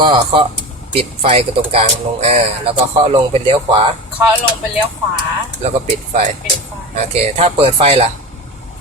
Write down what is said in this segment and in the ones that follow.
ก็เคาะปิดไฟตรงกลางลงอ่าแล้วก็เคาะลงเป็นเลี้ยวขวา เคาะลงเป็นเลี้ยวขวา แล้วก็ปิดไฟปิดไฟ โอเค ถ้าเปิดไฟล่ะ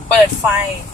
เปิดไฟ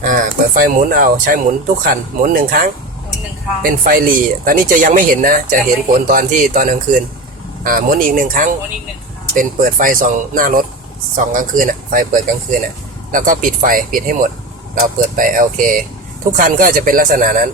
อ่า เปิดไฟหมุนเอาใช้หมุนทุกคันหมุนหนึ่งครั้ง หมุนหนึ่งครั้ง เป็นไฟหลีตอนนี้จะยังไม่เห็นนะ จะเห็นผลตอนที่ตอนกลางคืน อ่าหมุนอีกหนึ่งครั้ง หมุนอีกหนึ่งครั้ง เป็นเปิดไฟส่องหน้ารถส่องกลางคืนอะไฟเปิดกลางคืนอะ แล้วก็ปิดไฟปิดให้หมด เราเปิดไปโอเค ทุกคันก็จะเป็นลักษณะนั้น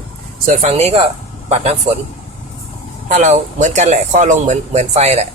ส่วนฝั่งนี้ก็ปัดน้ำฝน ถ้าเราเหมือนกันแหละข้อลงเหมือนเหมือนไฟแหละ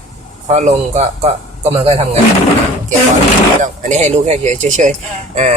ข้อลงก็ก็ก็มันก็ทำงานโอเคพอไม่ต้องอันนี้ให้รู้แค่เฉยๆเฉยๆอ่า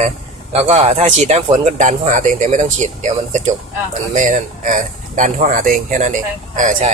แล้วก็ถ้าฉีดน้ำฝนก็ดันเข้าหาตัวเองแต่ไม่ต้องฉีดเดี๋ยวมันกระจกอ่ามันไม่นั่นอ่าดันเข้าหาตัวเองแค่นั้นเองดันเข้าหาอ่าใช่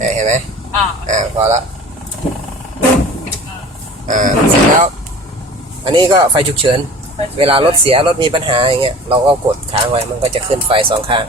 เออเห็นไหมอ่าอ่าพอละอ่าเสร็จแล้ว อันนี้ก็ไฟฉุกเฉิน เวลารถเสียรถมีปัญหาอย่างเงี้ยเราก็กดค้างไว้มันก็จะขึ้นไฟสองข้าง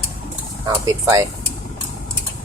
เอาปิดไฟ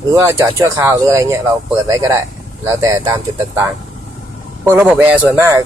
หรือว่าจอดชั่วคราวหรืออะไรเงี้ยเราเปิดไว้ก็ได้ แล้วแต่ตามจุดต่างๆ พวกระบบแอร์ส่วนมาก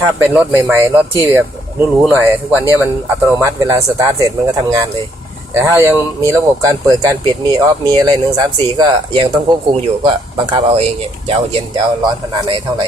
ถ้าเป็นรถใหม่ๆ รถที่แบบรูๆหน่อย ทุกวันนี้มันอัตโนมัติเวลาสตาร์ทเสร็จมันก็ทำงานเลย แต่ถ้ายังมีระบบการเปิดการปิดมีออฟมีอะไรหนึ่งสามสี่ก็ยังต้องควบคุมอยู่ก็บังคับเอาเองเนี่ยจะเอาเย็นจะเอาร้อนขนาดไหนเท่าไหร่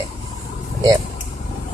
เนี่ย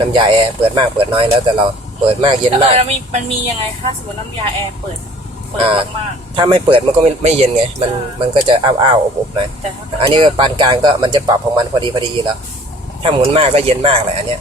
น้ำยาแอร์เปิดมากเปิดน้อยแล้วแต่เราเปิดมากเย็นมากมีมันมียังไงถ้าสมมติน้ำยาแอร์เปิด เปิดอ่า มาก ถ้าไม่เปิดมันก็ไม่ไม่เย็นไง มันอ่ามั มันก็จะอ้าวอ้าวอบอบๆหน่อยๆแต่ถ้าเปิดอันนี้ปานกลางก็มันจะปรับของมันพอดีพอดีอยู่แล้ว ถ้าหมุนมากก็เย็นมากเลยอันเนี้ย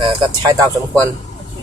อ่าก็ใช้ตามสมควร โอเค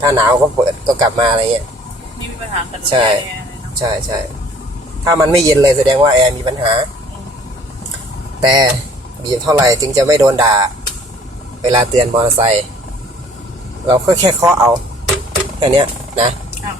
ถ้าหนาวก็เปิดก็กลับมาอะไรเงี้ยไม่มีปัญหากับใช่น้ำยาแอร์เลยเนาะใช่ใช่ถ้ามันไม่เย็นเลยแสดงว่าแอร์มีปัญหาอืมแต่บีบเท่าไหร่จึงจะไม่โดนด่า เวลาเตือนมอเตอร์ไซค์เราก็แค่เคาะเอาแค่เนี้ยนะ อ่า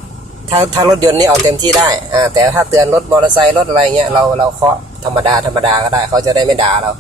ถ้าถ้ารถยนต์นี่เอาเต็มที่ได้อ่าแต่ถ้าเตือนรถมอเตอร์ไซค์รถอะไรเงี้ยเราเราเคาะธรรมดาธรรมดาก็ได้เขาจะได้ไม่ด่าเรา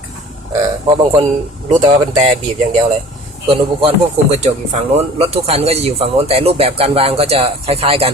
เออเพราะบางคนรู้แต่ว่าเป็นแต่บีบอย่างเดียวเลยส่วนอุปกรณ์ควบคุมกระจกอยู่ฝั่งโน้นรถทุกคันก็จะอยู่ฝั่งโน้นแต่รูปแบบการวางก็จะคล้าย ๆ กัน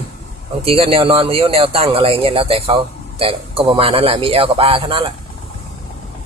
บางทีก็แนวนอนบางทีก็แนวตั้งอะไรเงี้ยแล้วแต่เขาแต่ก็ประมาณนั้นแหละมี L กับ R เท่านั้นแหละ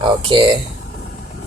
โอเค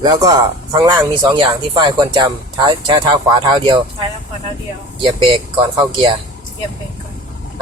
แล้วก็ข้างล่างมีสองอย่างที่ฝ้ายควรจำเท้าใช้เท้าขวาเท้าเดียวใช้แล้วเปิดเท่าเดียวเหยียบเบรกก่อนเข้าเกียร์เหยียบเบรกก่อน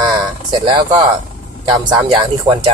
อ่า เสร็จแล้วก็จำสามอย่างที่ควรจ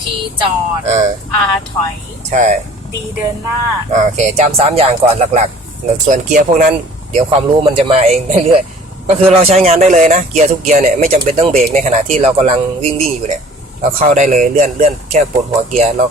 P จอดำอ่า R ถอย ใช่ D เดินหน้า อ่าโอเคจำสามอย่างก่อนหลักๆแล้วส่วนเกียร์พวกนั้น เดี๋ยวความรู้มันจะมาเอง เรื่อยๆก็คือเราใช้งานได้เลยนะ เกียร์ทุกเกียร์เนี่ยไม่จำเป็นต้องเบรกในขณะที่เรากำลังวิ่งวิ่งอยู่เนี่ย เราเข้าได้เลยเลื่อนเลื่อนแค่ปลดหัวเกียร์เรา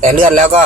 แต่เลื่อนแล้วก็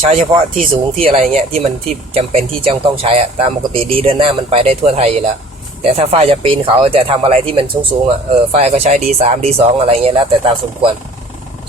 ใช้เฉพาะที่สูงที่อะไรเงี้ยที่มันที่จำเป็นที่จังต้องใช้อะตามปกติดีเดินหน้ามันไปได้ทั่วไทยอยู่แล้ว แต่ถ้าฝ้ายจะปีนเขาจะทำอะไรที่มันสูงๆอะเออฝ้ายก็ใช้ดีสามดีสองอะไรเงี้ยแล้วแต่ตามสมควร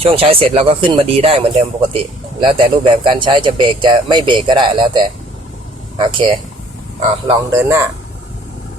ช่วงใช้เสร็จเราก็ขึ้นมาดีได้เหมือนเดิมปกติ แล้วแต่รูปแบบการใช้จะเบรกจะไม่เบรกก็ได้แล้วแต่โอเคอ่าลองเดินหน้า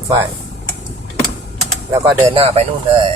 ฝ้ายแล้วก็เดินหน้าไปนู่นเลย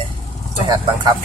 นะครับบังคับ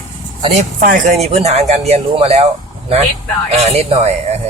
อันนี้ฝ้ายเคยมีพื้นฐานการเรียนรู้มาแล้วนะนิดหน่อยอ่านิดหน่อยโอเค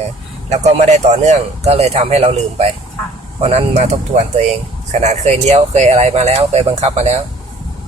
แล้วก็ไม่ได้ต่อเนื่องก็เลยทำให้เราลืมไปค่ะเพราะนั้นมาทบทวนตัวเอง ขนาดเคยเลี้ยวเคยอะไรมาแล้ว เคยบังคับมาแล้ว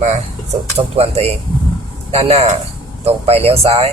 มาทบทวนตัวเอง ด้านหน้าตรงไปเลี้ยวซ้าย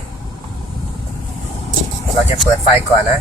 เราจะเปิดไฟก่อนนะ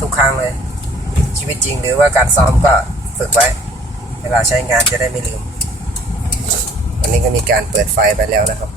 ทุกครั้งเลย ชีวิตจริงหรือว่าการซ้อมก็ฝึกไว้ เวลาใช้งานจะได้ไม่ลืม วันนี้ก็มีการเปิดไฟไปแล้วนะครับ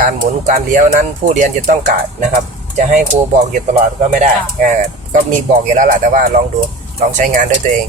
การหมุนการเลี้ยวนั้น ผู้เรียนจะต้องกาดนะครับ จะให้ครูบอกอยู่ตลอดก็ไม่ได้ค่ะอ่าก็มีบอกอยู่แล้วแหละแต่ว่าลองดูลองใช้งานด้วยตัวเอง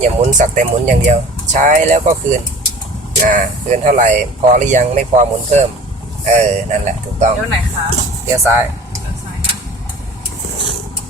อย่าหมุนสักแต่หมุนอย่างเดียว ใช้แล้วก็คืนอ่าคืนเท่าไหร่ พอหรือยังไม่พอหมุนเพิ่ม เออนั่นแหละถูกต้องเดี๋ยวไหนคะเลี้ยวซ้ายเดี๋ยวซ้ายนะ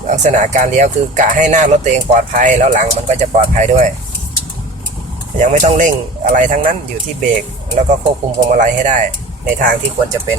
ลักษณะการเลี้ยวคือกะให้หน้ารถตัวเองปลอดภัยแล้วหลังมันก็จะปลอดภัยด้วย ยังไม่ต้องเร่งอะไรทั้งนั้นอยู่ที่เบรกแล้วก็ควบคุมพวงมาลัยให้ได้ ในทางที่ควรจะเป็น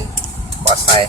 ปลอดภัย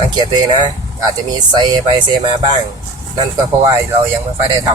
สังเกตตัวเองนะ อาจจะมีเซไปเซมาบ้าง นั่นก็เพราะว่าเรายังไม่ค่อยได้ท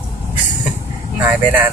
ำหายไปนาน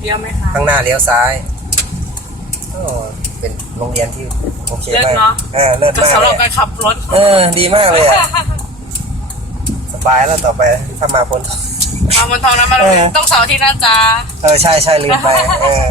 เลี้ยวไหมคะข้างหน้าเลี้ยวซ้ายโอ้เป็นโรงเรียนที่โอเคเลิศมากเนาะเออเลิศก็มากสำหรับเลยการขับรถเออ ดีมากเลยอะสบายแล้วต่อไปถ้ามาพ้นมาบนท้องน้ำมันเออต้องเสาร์อาที่น่าจะเออใช่ใช่ลืมไป เออ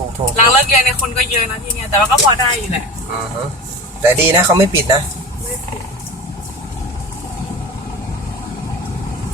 ถูกถูกหลังเลิกเรียนในยคนก็เยอะนะที่เนี่ยแต่ว่าก็พอได้อยู่แหละอือฮึแต่ดีนะเขาไม่ปิดนะ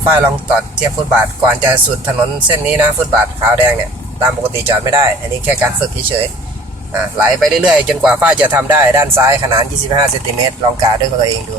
ไฟฝ้ายลองจอดเทียบฟุตบาทก่อนจะสุดถนนเส้นนี้นะฟุตบาทขาวแดงเนี่ยตามปกติจอดไม่ได้ อันนี้แค่การฝึกเฉยๆอ่าไหลไปเรื่อยๆ จนกว่าฝ้ายจะทำได้ด้านซ้ายขนาด25เซนติเมตรลองกาด้วยตัวเองดู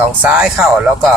ลองซ้ายเข้าแล้วก็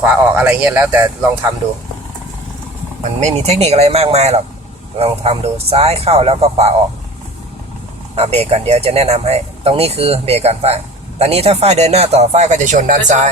ขวาออกอะไรเงี้ยแล้วแต่ลองทำดู มันไม่มีเทคนิคอะไรมากมายหรอก ลองทำดูซ้ายเข้าแล้วก็ขวาออกอาเบรกก่อนเดี๋ยวจะแนะนำให้ ตรงนี้คือเบรกก่อนฝ้ายตอนนี้ถ้าฝ้ายเดินหน้าต่อฝ้ายก็จะชนด้านซ้าย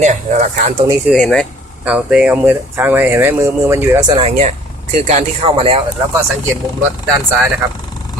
เนี่ยหลักฐานตรงนี้คือเห็นไหมเอาตัวเองเอามือค้างไว้เห็นไหมมือมือมันอยู่ลักษณะอย่างเงี้ยคือการที่เข้ามาแล้ว แล้วก็สังเกตมุมรถด้านซ้ายนะครับ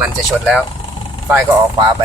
มันจะชนแล้วฝ้ายก็ออกขวาไป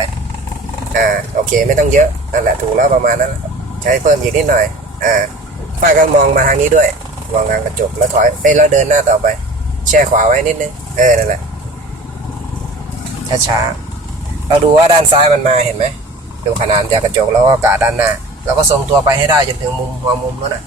อ่าโอเคไม่ต้องเยอะนั่นแหละถูกแล้วประมาณนั้นใช้เพิ่มอีกนิดหน่อยอ่าฝ้ายก็มองมาทางนี้ด้วย มองทางกระจกแล้วถอยไปแล้วเดินหน้าต่อไป แช่ขวาไว้นิดนึง เออ นั่นแหละ ช้าๆ เราดูว่าด้านซ้ายมันมาเห็นไหม ดูขนาดจากกระจกแล้วก็กะด้านหน้า เราก็ทรงตัวไปให้ได้จนถึงมุมหัวมุมแล้วนะ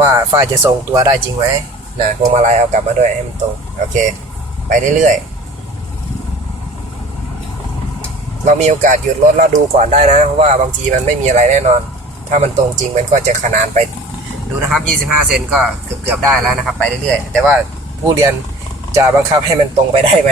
ว่าฝ้ายจะทรงตัวได้จริงไหมนะพวงมาลัยเอากลับมาด้วยให้มันตรง โอเค ไปเรื่อยๆ เรามีโอกาสหยุดรถแล้วดูก่อนได้นะ เพราะว่าบางทีมันไม่มีอะไรแน่นอน ถ้ามันตรงจริงมันก็จะขนานไปดูนะครับ 25 เซนก็เกือบเกือบๆได้แล้วนะครับ ไปเรื่อยๆ แต่ว่า ผู้เรียนจะบังคับให้มันตรงไปได้ไหม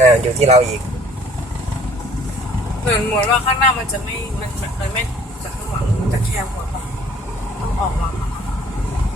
อ่าอยู่ที่เราอีก เหมือนเหมือนว่าข้างหน้ามันจะไม่มันมันมันไม่จากข้างหลังมันจะแคบกว่าปะต้องออกหลังอะ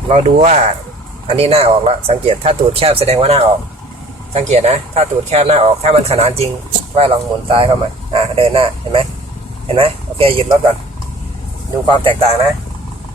เราดูว่า อันนี้หน้าออกแล้วสังเกตถ้าตูดแคบแสดงว่าหน้าออก สังเกตนะ ถ้าตูดแคบหน้าออก ถ้ามันขนานจริง ว่าลองหมุนซ้ายเข้ามาอ่าเดินหน้าเห็นไหมเห็นไหมโอเคหยุดรถก่อนดูความแตกต่างนะ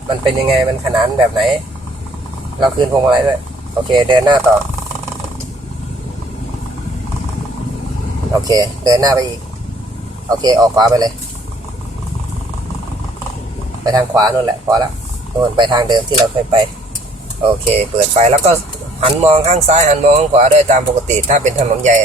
มันเป็นยังไงมันขนานแบบไหน เราคืนพวงมาลัยด้วยโอเค เดินหน้าต่อ โอเค เดินหน้าไปอีก โอเค ออกขวาไปเลย ไปทางขวานู่นแหละ พอละนู่นไปทางเดิมที่เราเคยไป โอเค เปิดไฟแล้วก็หันมองข้างซ้ายหันมองข้างขวาด้วยตามปกติ ถ้าเป็นถนนใหญ่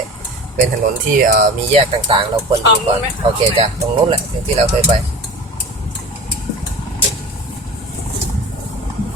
เป็นถนนที่เอ่อมีแยกต่างๆ เราควรดูก่อน โอเคจ้ะ ตรงนู้นแหละที่เราเคยไป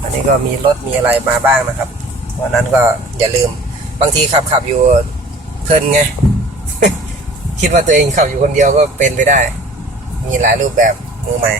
อันนี้ก็มีรถมีอะไรมาบ้างนะครับวันนั้นก็อย่าลืม บางทีขับขับอยู่เพลินไง คิดว่าตัวเองขับอยู่คนเดียวก็เป็นไปได้ มีหลายรูปแบบมือใหม่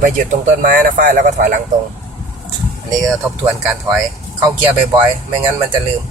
ไปหยุดตรงต้นไม้นะฝ้ายแล้วก็ถอยหลังตรง อันนี้ก็ทบทวนการถอย เข้าเกียร์บ่อยๆ ไม่งั้นมันจะลืม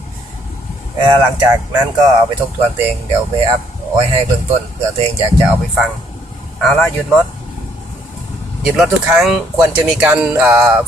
ลหลังจากนั้นก็เอาไปทบทวนตัวเอง เดี๋ยวไปอัพไว้ให้เบื้องต้นเผื่อตัวเองอยากจะเอาไปฟัง เอาละหยุดรถ หยุดรถทุกครั้งควรจะมีการ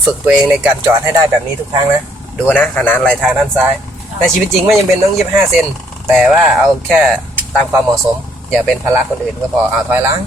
ฝึกตัวเองในการจอดให้ได้แบบนี้ทุกครั้งนะ ดูนะขนาดไหลทางด้านซ้าย ในชีวิตจริงไม่จำเป็นต้องยี่ห้าเซนแต่ว่าเอาแค่ตามความเหมาะสม อย่าเป็นภาระคนอื่นก็พอเอาถอยล้าง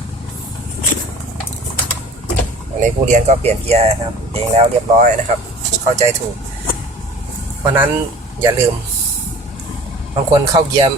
อันนี้ผู้เรียนก็เปลี่ยนเกียร์ครับเองแล้วเรียบร้อยนะครับ เข้าใจถูก เพราะนั้นอย่าลืม บางคนเข้าเกียร์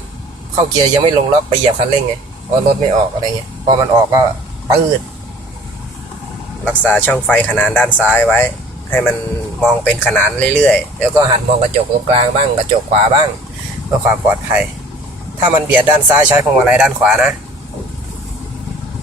เข้าเกียร์ยังไม่ลงล็อกไปเหยียบคันเร่งไงเพราะรถไม่ออกอะไรเงี้ยพอมันออกก็ปืดรักษาช่องไฟขนานด้านซ้ายไว้ ให้มันมองเป็นขนานเรื่อยๆ แล้วก็หันมองกระจกตรงกลางบ้างกระจกขวาบ้างเพื่อความปลอดภัย ถ้ามันเบียดด้านซ้ายใช้พวงมาลัยด้านขวานะ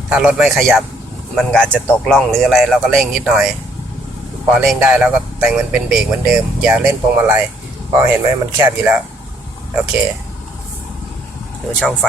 ถ้ารถไม่ขยับมันอาจจะตกล่องหรืออะไรเราก็เร่งนิดหน่อย พอเร่งได้แล้วก็แต่งมันเป็นเบรกเหมือนเดิม อย่าเล่นพวงมาลัยเพราะเห็นไหมมันแคบอยู่แล้ว โอเค ดูช่องไฟ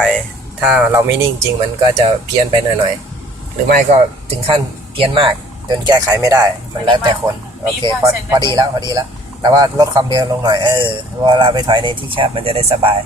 ถ้าเราไม่นิ่งจริงมันก็จะเพี้ยนไปหน่อยๆหรือไม่ก็ถึงขั้นเพี้ยนมาก จนแก้ไขไม่ได้ มันแล้วแต่คนโอเคพอพอดีแล้วพอดีแล้ว แต่ว่าลดความเร็วลงหน่อยเออเวลาไปถอยในที่แคบมันจะได้สบาย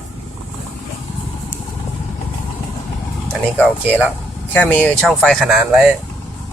อันนี้ก็โอเคแล้ว แค่มีช่องไฟขนานไว้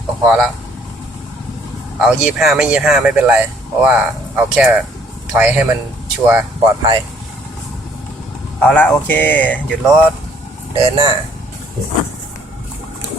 ก็พอแล้ว เอายี่ห้าไม่ยี่ห้าไม่เป็นไร เพราะว่าเอาแค่ถอยให้มันชัวร์ปลอดภัย เอาละโอเค หยุดรถเดินหน้า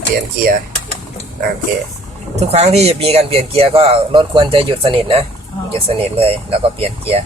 เปลี่ยนเกียร์ โอเค ทุกครั้งที่จะมีการเปลี่ยนเกียร์ก็รถควรจะหยุดสนิทนะหยุดสนิทเลย แล้วก็เปลี่ยนเกียร์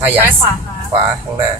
ถ้าอยาซ้ากยขวาค่ะขวาข้างหน้า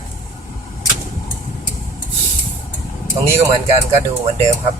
ตรงนี้ก็เหมือนกันก็ดูเหมือนเดิมครับ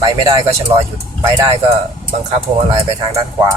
ไปไม่ได้ก็ชะลอหยุดไปได้ก็บังคับพวงมาลัยไปทางด้านขวา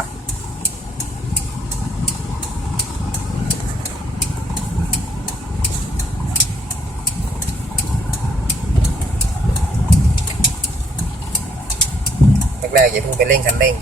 รกๆอย่าเพิ่งไปเร่งคันเร่ง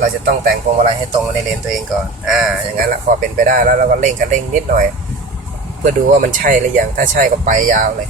เราจะต้องแต่งพวงมาลัยให้ตรงในเลนตัวเองก่อน อ่า อย่างนั้นละพอเป็นไปได้แล้วเราก็เร่งคันเร่งนิดหน่อย เพื่อดูว่ามันใช่หรือยัง ถ้าใช่ก็ไปยาวเลย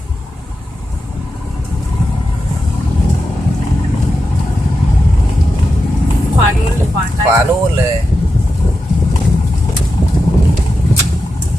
ขวานู้นหรือขวานู่นเลย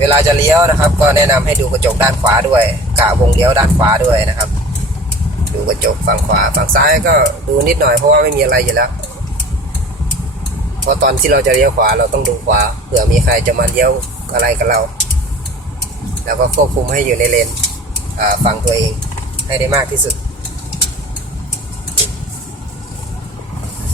เวลาจะเลี้ยวนะครับ ก็แนะนำให้ดูกระจกด้านขวาด้วยกะวงเลี้ยวด้านขวาด้วยนะครับ ดูกระจกฝั่งขวาฝั่งซ้ายก็ดูนิดหน่อยเพราะว่าไม่มีอะไรอยู่แล้วเพราะตอนที่เราจะเลี้ยวขวาเราต้องดูขวาเผื่อมีใครจะมาเลี้ยวอะไรกับเรา แล้วก็ควบคุมให้อยู่ในเลนฝั่งตัวเองให้ได้มากที่สุด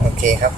โอเคครับ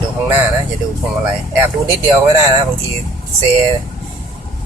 ดูข้างหน้านะ อย่าดูพวงมาลัยแอบดูนิดเดียวก็ไม่ได้นะบางทีเซ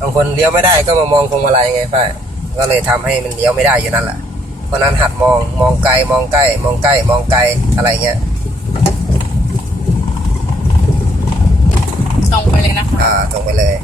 บางคนเลี้ยวไม่ได้ก็มามองพวงมาลัยไงพ่ายก็เลยทำให้มันเลี้ยวไม่ได้อยู่นั่นแหละ เพราะฉะนั้นหัดมองมองไกลมองใกล้ มองใกล้ มองไกลอะไรเงี้ยตรงไปเลยนะคะอ่าตรงไปเลย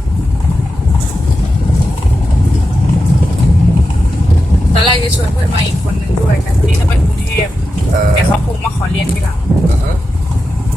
ตอนแรกจะชวนเพื่อนมาอีกคนนึงด้วยแต่ทีนี้ถ้าไปกรุงเทพเออเดี๋ยวเขาคงมาขอเรียนทีหลังอือฮึ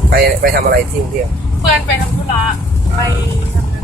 ไปไปทำอะไรที่กรุงเทพเพื่อนไปทำธุระไปทำงาน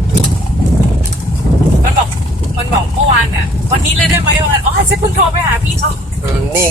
มันบอก มันบอกเมื่อวานเนี่ยวันนี้เลยได้ไหมวันอ๋อฉันเพิ่งโทรไปหาพี่เขาอืมนี่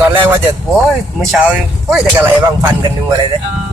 ตอนแรกว่าจะโอ้ยเมื่อเช้าโอ้ยจะอะไรบ้างพันกันดูอะไรเนี่ยเออ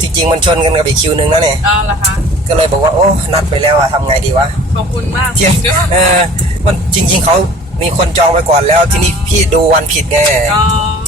จริง ๆ มันชนกันกับอีกคิวหนึ่งนะเนี่ยเออเหรอคะก็เลยบอกว่าโอ้นัดไปแล้วอะทำไงดีวะขอบคุณมากเที่ยงเดี๋ยวเออมันจริง ๆเขามีคนจองไปก่อนแล้ว ทีนี้พี่ดูวันผิดไง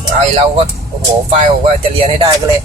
ก็ไอเราก็โอ้โหไฟล์บอกว่าจะเรียนให้ได้ก็เลย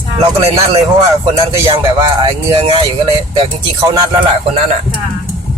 ใช่เราก็เลยนัดเลยเพราะว่าคนนั้นก็ยังแบบว่าไอ้เงือง่ายอยู่ก็เลย แต่จริงๆเขานัดแล้วแหละคนนั้นอะจ้ะ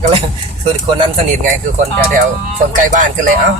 ก็เลยคือคนนั้นสนิทไงคือคนแถวๆคนใกล้บ้านก็เลยเอ้า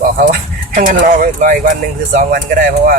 บอกเขาว่าถ้างั้นรอไปรออีกวันหนึ่งคือสองวันก็ได้เพราะว่า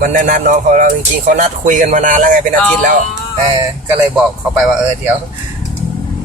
มันนานๆน้องเขาเราจริงๆเขานัดคุยกันมานานแล้วไงเป็นอาทิตย์แล้วเออก็เลยบอกเขาไปว่าเออเดี๋ยว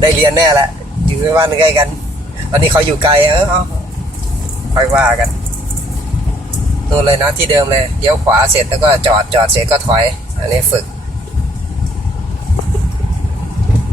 ได้เรียนแน่ละอยู่ในบ้านใกล้กันตอนนี้เขาอยู่ไกลเออเอาค่อยว่ากันนู่นเลยนะที่เดิมเลยเลี้ยวขวาเสร็จแล้วก็จอดจอดเสร็จก็ถอย อันนี้ฝึก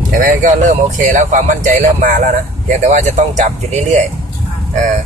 เห็นไหมก็เริ่มโอเคแล้วความมั่นใจเริ่มมาแล้วนะเพียงแต่ว่าจะต้องจับอยู่เรื่อยค่ะๆเออ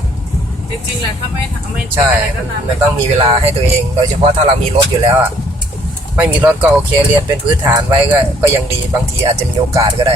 จริงๆแล้วถ้าไม่ทำไม่ใช่อะไรก็มันตามมันต้องมีเวลาให้ตัวเอง โดยเฉพาะถ้าเรามีรถอยู่แล้วอะไม่มีรถก็โอเคเรียนเป็นพื้นฐานไว้ก็ก็ยังดีบางทีอาจจะมีโอกาสก็ได้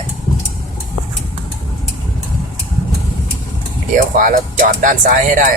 เดี๋ยวขวาแล้วจอดด้านซ้ายให้ได้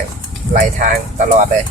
ไหลทางตลอดเลย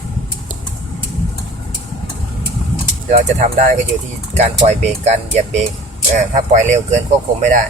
เราจะทำได้ก็อยู่ที่การปล่อยเบรกการเหยียบเบรกอ่า ถ้าปล่อยเร็วเกินควบคุมไม่ได้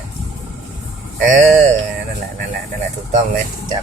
เออ นั่นแหละ นั่นแหละ นั่นแหละ ถูกต้องเลย จับ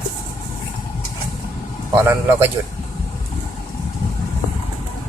พอนั้นเราก็หยุด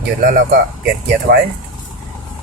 หยุดแล้วเราก็เปลี่ยนเกียร์ถอย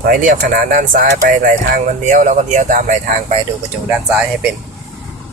ถอยเรียบขนานด้านซ้ายไปไหลทางมันเลี้ยวเราก็เลี้ยวตามไหลทางไปดูกระจกด้านซ้ายให้เป็น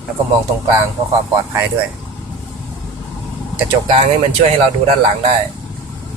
แล้วก็มองตรงกลางเพื่อความปลอดภัยด้วย กระจกกลางให้มันช่วยให้เราดูด้านหลังได้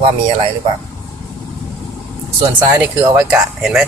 ว่ามีอะไรหรือเปล่า ส่วนซ้ายนี่คือเอาไว้กะ เห็นไหม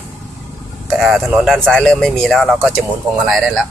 ถนนด้านซ้ายเริ่มไม่มีแล้ว เราก็จะหมุนพวงมาลัยได้แล้ว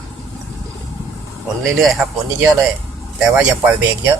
หมุนเรื่อยๆครับหมุนเยอะๆเลย แต่ว่าอย่าปล่อยเบรกเยอะ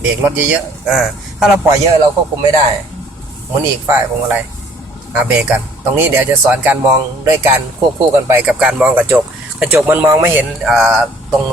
เบรกรถเยอะๆอ่าถ้าเราปล่อยเยอะเราควบคุมไม่ได้หมุนอีกฝ่ายพวงมาลัยอาเบรกกัน ตรงนี้เดี๋ยวจะสอนการมองด้วยการควบคู่กันไปกับการมองกระจก กระจกมันมองไม่เห็นอ่าตรง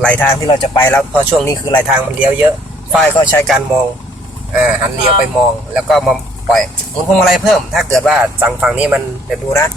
ไหลทางที่เราจะไปแล้วเพราะช่วงนี้คือไหลทางมันเลี้ยวเยอะฝ่ายก็ใช้การมองอ่าหันเลี้ยวไปมองแล้วก็มาปล่อยหมุนพวงมาลัยเพิ่ม ถ้าเกิดว่าสั่งฝั่งนี้มันเดี๋ยวดูนะ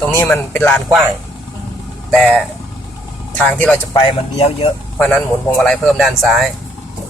ตรงนี้มันเป็นลานกว้าง แต่ทางที่เราจะไปมันเลี้ยวเยอะ เพราะฉะนั้นหมุนพวงมาลัยเพิ่มด้านซ้าย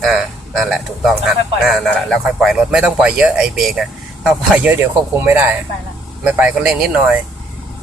อ่า นั่นแหละถูกต้องครับอ่านั่นแหละแล้วค่อยปล่อยรถไม่ต้องปล่อยเยอะไอ้เบรกนะถ้าปล่อยเยอะเดี๋ยวควบคุมไม่ได้ไปละไม่ไปก็เร่งนิดหน่อย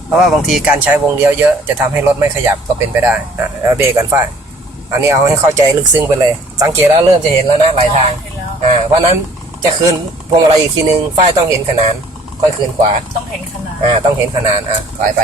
เพราะว่าบางทีการใช้วงเลี้ยวเยอะจะทำให้รถไม่ขยับก็เป็นไปได้อะเอาเบรกก่อนฝ้ายอันนี้เอาให้เข้าใจลึกซึ้งไปเลย สังเกตแล้วเริ่มจะเห็นแล้วนะหลายทางเห็นแล้วอ่า เพราะฉะนั้นจะคืนพวงมาลัยอีกทีนึงฝ้ายต้องเห็นขนานค่อยคืนขวา ต้องเห็นขนาด อ่าต้องเห็นขนานอะถอยไป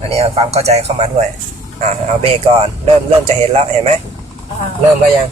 อันนี้เอาความเข้าใจเข้ามาด้วยอ่าเอาเบรกก่อนเริ่มเริ่มจะเห็นแล้วเห็นไหมอ่าเริ่มแล้วยัง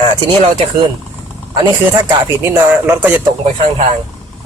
อ่าทีนี้เราจะคืน อันนี้คือถ้ากะผิดนิดหน่อยรถก็จะตกไปข้างทาง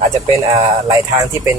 อาจจะเป็นอ่าไหลทางที่เป็น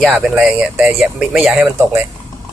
หญ้าเป็นอะไรอย่างเงี้ยแต่อย่าไม่ไม่อยากให้มันตกไง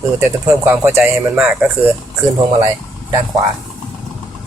คือแต่จะเพิ่มความเข้าใจให้มันมากก็คือคืนพวงมาลัยด้านขวา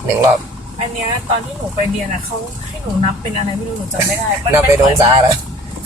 หนึ่งรอบอันเนี้ยตอนที่หนูไปเรียนอะเขาให้หนูนับเป็นอะไรไม่รู้หนูจำไม่ได้มันับเป็นองศาแล้ว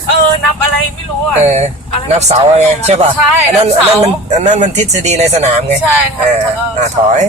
เออนับอะไรไม่รู้อะเอออะไรนับเสาไงใช่ป่ะใช่อันนั้นนัอับนเสานั้นมันอันนั้นมันทฤษฎีในสนามไงใช่ค่ะอ่าเอ่าถอย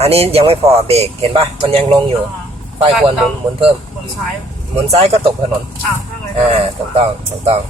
อันนี้ยังไม่พอเบรกเห็นป่ะมันยังลงอยู่อ่า ไฟควรหมุนหมุนเพิ่มหมุนซ้ายหมุนซ้ายก็ตกถนน อ้าวข้างไหนอ่าถูกต้องถูกต้อง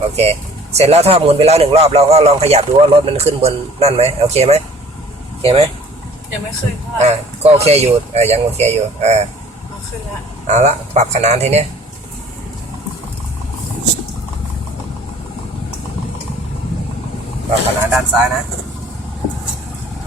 โอเค เสร็จแล้วถ้าหมุนไปแล้วหนึ่งรอบเราก็ลองขยับดูว่ารถมันขึ้นบนนั่นไหมโอเคไหมโอเคไหมยังไม่ขึ้นเท่าไหร่อ่าก็โอเคอยู่เออยังโอเคอยู่เออเอาขึ้นแล้วเอาละปรับขนานทีเนี้ย ก็ขนานด้านซ้ายนะ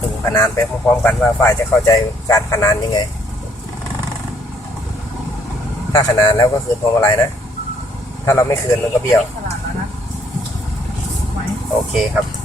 ถึงขนานไปพร้อมๆกันว่าฝ่ายจะเข้าใจการขนานยังไง ถ้าขนานแล้วก็คือพวงมาลัยนะ ถ้าเราไม่คืนมันก็เบี้ยวฉลาดแล้วนะไหวโอเคครับโ